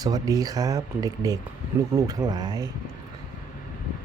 สวัสดีครับเด็กๆ ลูกๆทั้งหลาย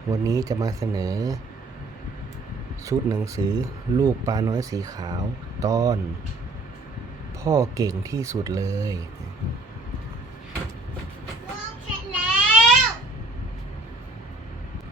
วันนี้จะมาเสนอ ชุดหนังสือลูกปลาน้อยสีขาวตอน พ่อเก่งที่สุดเลยเสร็จแล้ว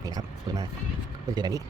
นี่ครับเปิดมาก็จะแบบนี้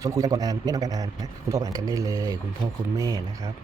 ชวนคุยกันก่อนอ่านแนะนำการอ่านนะคุณพ่ออ่านกันได้เลย คุณพ่อคุณแม่นะครับ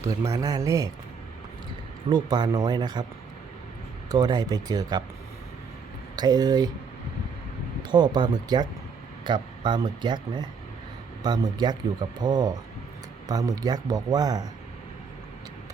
เปิดมาหน้าแรก ลูกปลาน้อยนะครับ ก็ได้ไปเจอกับ ใครเอ่ยพ่อปลาหมึกยักษ์กับปลาหมึกยักษ์นะปลาหมึกยักษ์อยู่กับพ่อปลาหมึกยักษ์บอกว่า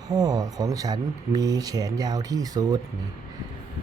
พ่อของฉันมีแขนยาวที่สุด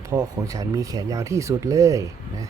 พ่อของฉันมีแขนยาวที่สุดเลยนะ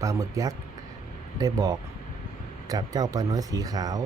ปลาหมึกยักษ์ได้บอกกับเจ้าปลาน้อยสีขาว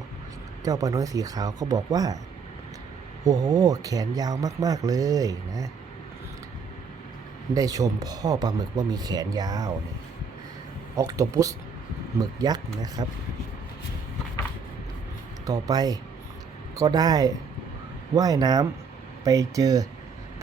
เจ้าปลาน้อยสีขาวก็บอกว่า โอ้โห แขนยาวมากๆเลยนะ ได้ชมพ่อปลาหมึกว่ามีแขนยาวนี่ออกโตปุสหมึกยักษ์นะครับ ต่อไปก็ได้ว่ายน้ำไปเจอ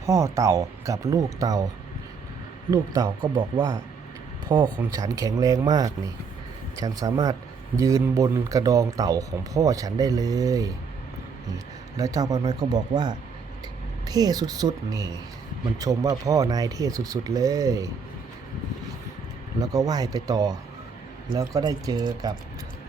พ่อเต่ากับลูกเต่า ลูกเต่าก็บอกว่า พ่อของฉันแข็งแรงมากนี่ ฉันสามารถยืนบนกระดองเต่าของพ่อฉันได้เลย แล้วเจ้าปลาน้อยก็บอกว่า เท่สุดๆนี่ มันชมว่าพ่อนายเท่สุดๆเลย แล้วก็ว่ายไปต่อ แล้วก็ได้เจอกับ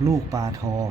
ลูกปลาทอง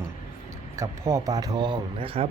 กับพ่อปลาทองนะครับ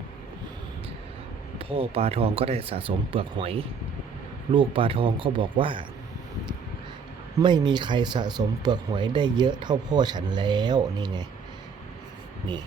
พ่อปลาทองก็ได้สะสมเปลือกหอย ลูกปลาทองก็บอกว่า ไม่มีใครสะสมเปลือกหอยได้เยอะเท่าพ่อฉันแล้วนี่ไง นี่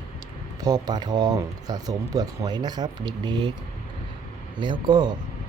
พ่อปลาทองสะสมเปลือกหอยนะครับเด็กๆ แล้วก็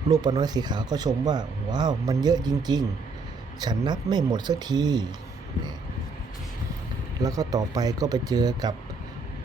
ลูกปลาน้อยสีขาวก็ชมว่าว้าวมันเยอะจริงๆ ฉันนับไม่หมดสักทีเนี่ยแล้วก็ต่อไปก็ไปเจอกับ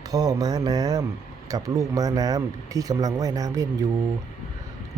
พ่อม้าน้ำกับลูกม้าน้ำที่กำลังว่ายน้ำเล่นอยู่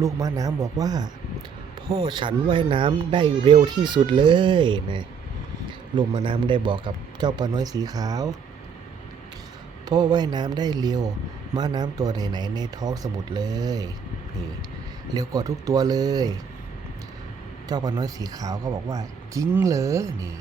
ลูกม้าน้ำบอกว่า พ่อฉันว่ายน้ำได้เร็วที่สุดเลยนะลูกม้าน้ำได้บอกกับเจ้าปลาน้อยสีขาว พ่อว่ายน้ำได้เร็วม้าน้ำตัวไหนๆในท้องสมุทรเลยนี่เร็วกว่าทุกตัวเลย เจ้าปลาน้อยสีขาวก็บอกว่าจริงเหรอนี่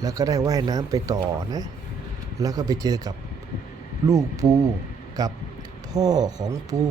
แล้วก็ได้ว่ายน้ำไปต่อนะ แล้วก็ไปเจอกับลูกปูกับพ่อของปู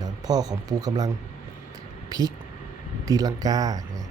นะพ่อของปูกำลังพลิกตีลังกานะ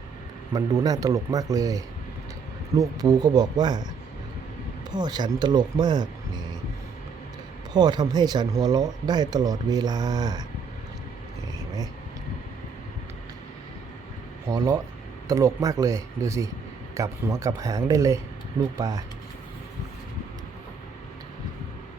มันดูน่าตลกมากเลย ลูกปูก็บอกว่า พ่อฉันตลกมากนี่พ่อทำให้ฉันหัวเราะได้ตลอดเวลาเห็นไหมหัวเราะตลกมากเลย ดูสิกับหัวกับหางได้เลย ลูกปลา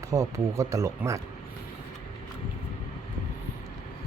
พ่อปูก็ตลกมาก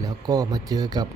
แล้วก็มาเจอกับ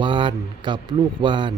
วานกับลูกวาน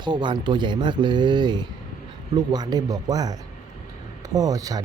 พ่อวานตัวใหญ่มากเลย ลูกวานได้บอกว่า พ่อฉัน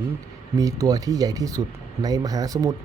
มีตัวที่ใหญ่ที่สุดในมหาสมุทร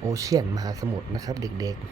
โอเชียนมหาสมุทรนะครับ เด็กๆ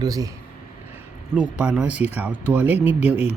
ดูสิ ลูกปลาน้อยสีขาวตัวเล็กนิดเดียวเอง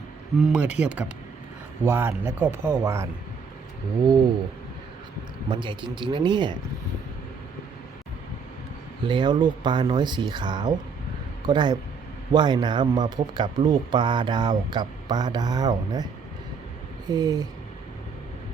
เมื่อเทียบกับวานและก็พ่อวาน โอ้ มันใหญ่จริง ๆ นะเนี่ย แล้วลูกปลาน้อยสีขาว ก็ได้ ว่ายน้ำมาพบกับลูกปลาดาวกับปลาดาวนะเอ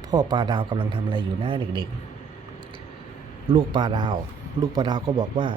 พ่อปลาดาวกำลังทำอะไรอยู่หน้าเด็กๆ ลูกปลาดาว ลูกปลาดาวก็บอกว่า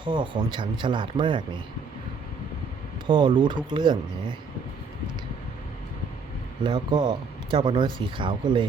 พ่อของฉันฉลาดมากนี่พ่อรู้ทุกเรื่องนะแล้วก็เจ้าปลาน้อยสีขาวก็เลย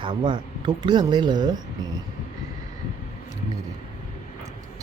ถามว่าทุกเรื่องเลยเหรอนี่นี่ดิ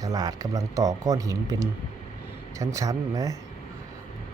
ฉลาดกำลังต่อก้อนหินเป็น ชั้นๆนะ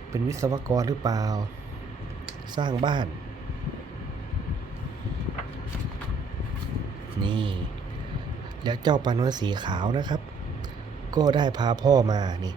เป็นวิศวกรหรือเปล่า สร้างบ้าน นี่ แล้วเจ้าปลาน้อยสีขาวนะครับ ก็ได้พาพ่อมานี่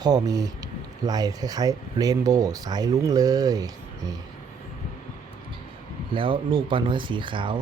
พ่อมีลายคล้ายๆเรนโบว์สายลุ้งเลยนี่แล้วลูกปลาน้อยสีขาว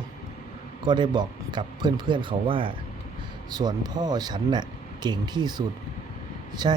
ก็ได้บอกกับเพื่อนๆเขาว่า ส่วนพ่อฉันน่ะ เก่งที่สุด ใช่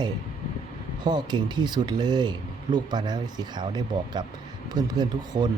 พ่อเก่งที่สุดเลย ลูกปลาน้อยสีขาวได้บอกกับเพื่อนๆทุกคน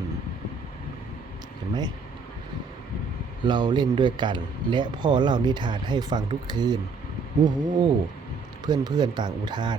เห็นไหม เราเล่นด้วยกัน และพ่อเล่านิทานให้ฟังทุกคืนโอ้โหเพื่อนเพื่อนๆต่างอุทาน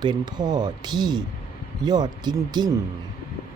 เป็นพ่อที่ยอดจริง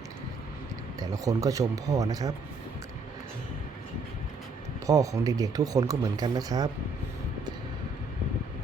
ๆ แต่ละคนก็ชมพ่อนะครับ พ่อของเด็กๆทุกคนก็เหมือนกันนะครับ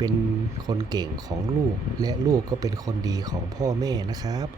เป็นคนเก่งของลูก และลูกก็เป็นคนดีของพ่อแม่นะครับ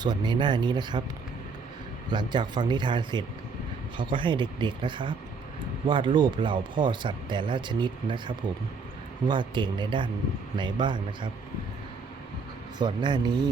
ส่วนในหน้านี้นะครับ หลังจากฟังนิทานเสร็จ เขาก็ให้เด็กๆนะครับ วาดรูปเหล่าพ่อสัตว์แต่ละชนิดนะครับผมว่าเก่งในด้านไหนบ้างนะครับ ส่วนหน้านี้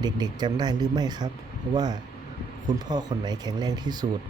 เด็กๆจำได้หรือไม่ครับ ว่าคุณพ่อคนไหนแข็งแรงที่สุด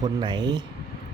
คนไหน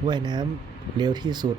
ว่ายน้ำเร็วที่สุด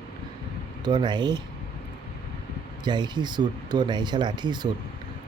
ตัวไหน ใหญ่ที่สุด ตัวไหนฉลาดที่สุด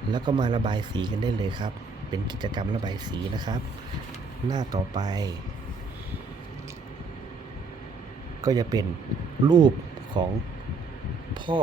แล้วก็มาระบายสีกันได้เลยครับ เป็นกิจกรรมระบายสีนะครับ หน้าต่อไป ก็จะเป็นรูปของพ่อ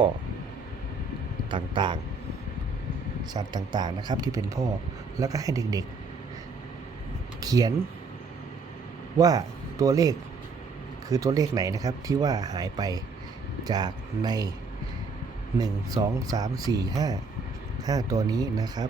ต่างๆ สัตว์ต่างๆนะครับที่เป็นพ่อแล้วก็ให้เด็กๆ เขียนว่าตัวเลข คือตัวเลขไหนนะครับที่ว่าหายไปจากใน 1 2 3 4 5 5 ตัวนี้นะครับ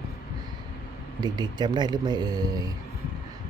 เด็กๆจำได้หรือไม่เอ่ย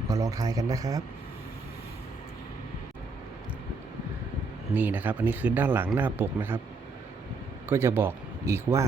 มาลองทายกันนะครับ นี่นะครับ อันนี้คือด้านหลังหน้าปกนะครับ ก็จะบอกอีกว่า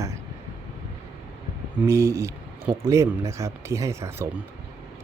มีอีก 6 เล่มนะครับที่ให้สะสม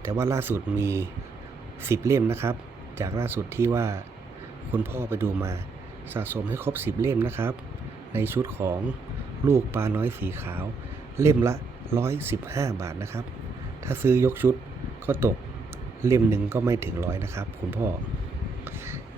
แต่ว่าล่าสุดมี 10 เล่มนะครับ จากล่าสุดที่ว่า คุณพ่อไปดูมา สะสมให้ครบ 10 เล่มนะครับ ในชุดของลูกปลาน้อยสีขาว เล่มละ 115 บาทนะครับ ถ้าซื้อยกชุดก็ตกเล่มหนึ่งก็ไม่ถึงร้อยนะครับ คุณพ่อ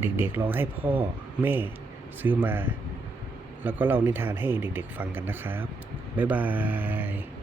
เด็กๆลองให้พ่อแม่ซื้อมา แล้วก็เล่านิทานให้เด็กๆฟังกันนะครับ บ๊ายบาย